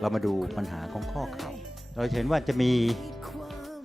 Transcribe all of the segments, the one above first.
เรามาดูปัญหาของข้อเข่า เราเห็นว่าจะมี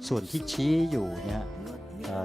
ส่วนที่ชี้อยู่เนี่ย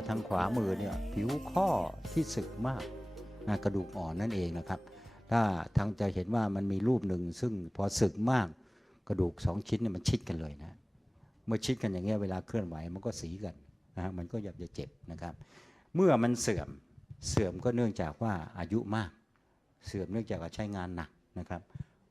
ทางขวามือเนี่ยผิวข้อที่สึกมากนะกระดูกอ่อนนั่นเองนะครับ ถ้าทางจะเห็นว่ามันมีรูปหนึ่งซึ่งพอสึกมากกระดูกสองชิ้นเนี่ยมันชิดกันเลยนะ เมื่อชิดกันอย่างเงี้ยเวลาเคลื่อนไหวมันก็สีกันนะฮะมันก็อยากจะเจ็บนะครับ เมื่อมันเสื่อมเสื่อมก็เนื่องจากว่าอายุมาก เสื่อมเนื่องจากว่าใช้งานหนักนะครับ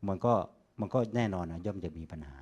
มันก็ มันก็แน่นอนนะย่อมจะมีปัญหา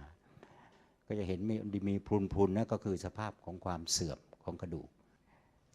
ก็จะเห็นมีมีพรุนพรุนๆนะก็คือสภาพของความเสื่อมของกระดูก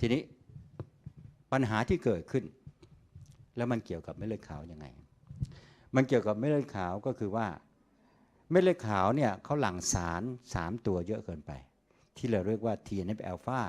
ทีนี้ปัญหาที่เกิดขึ้น แล้วมันเกี่ยวกับเม็ดเลือดขาวยังไง มันเกี่ยวกับเม็ดเลือดขาวก็คือว่าเม็ดเลือดขาวเนี่ยเขาหลั่งสาร 3 ตัวเยอะเกินไป ที่เราเรียกว่า TNF อ l p h a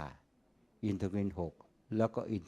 อินเทอร์ลิน6แล้วก็อิ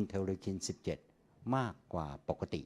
นเทอร์ลิน17 มากกว่าปกติ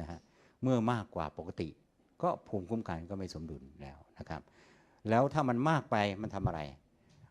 นะฮะเมื่อมากกว่าปกติ ก็ภูมิคุ้มกันก็ไม่สมดุลแล้วนะครับ แล้วถ้ามันมากไปมันทำอะไร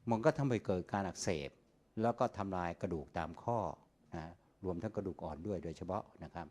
มันก็ทำให้เกิดการอักเสบ แล้วก็ทำลายกระดูกตามข้อนะรวมทั้งกระดูกอ่อนด้วยโดยเฉพาะนะครับ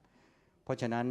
เพราะฉะนั้น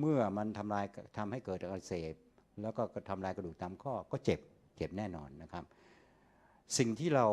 เมื่อมันทำลายทำให้เกิดอักเสบ แล้วก็ทำลายกระดูกตามข้อก็เจ็บเจ็บแน่นอนนะครับ สิ่งที่เรา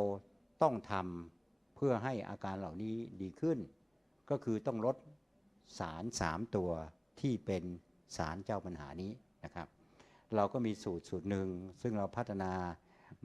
ต้องทำเพื่อให้อาการเหล่านี้ดีขึ้น ก็คือต้องลดสาร3ตัวที่เป็นสารเจ้าปัญหานี้ นะครับ เราก็มีสูตรสูตรหนึ่งซึ่งเราพัฒนา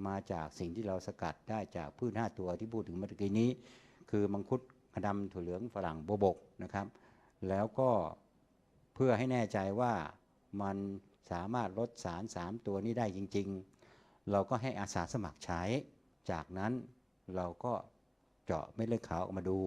มาจากสิ่งที่เราสกัดได้จากพืช5ตัวที่พูดถึงเมื่อกี้นี้ คือมังคุดกระดำถั่วเหลืองฝรั่งโบบกนะครับ แล้วก็เพื่อให้แน่ใจว่ามันสามารถลดสาร 3 ตัวนี้ได้จริง ๆ เราก็ให้อาสาสมัครใช้ จากนั้นเราก็เจาะเม็ดเลือดขาวออกมาดู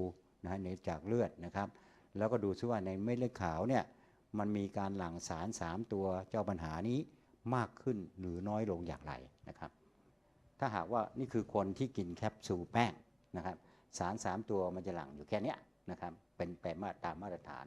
นะฮะในจากเลือดนะครับ แล้วก็ดูซิว่าในเม็ดเลือดขาวเนี่ย มันมีการหลั่งสาร 3 ตัวเจ้าปัญหานี้มากขึ้นหรือน้อยลงอย่างไรนะครับ ถ้าหากว่านี่คือคนที่กินแคปซูลแป้งนะครับ สาร 3 ตัวมันจะหลั่งอยู่แค่นี้นะครับเป็นแปมาตามมาตรฐาน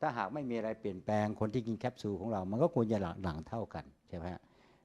ถ้าหากไม่มีอะไรเปลี่ยนแปลงคนที่กินแคปซูลของเรา มันก็ควรจะหลั่งหลั่งเท่ากันใช่ไหมฮะ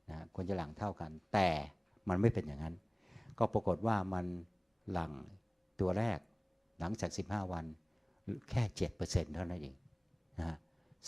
นะควรจะหลั่งเท่ากัน แต่มันไม่เป็นอย่างนั้น ก็ปรากฏว่ามันหลั่งตัวแรกหลังจาก 15 วันแค่ 7%เท่านั้นเองนะฮะ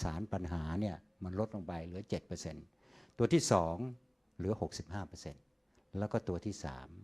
สารปัญหาเนี่ยมันลดลงไปเหลือ 7%ตัวที่ 2 เหลือ 65%แล้วก็ตัวที่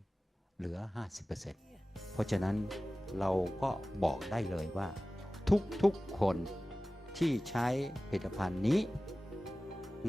3 เหลือ 50%เพราะฉะนั้นเราก็บอกได้เลยว่า ทุกๆคนที่ใช้ผลิตภัณฑ์นี้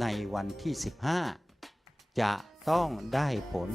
ในวันที่ 15 จะต้องได้ผล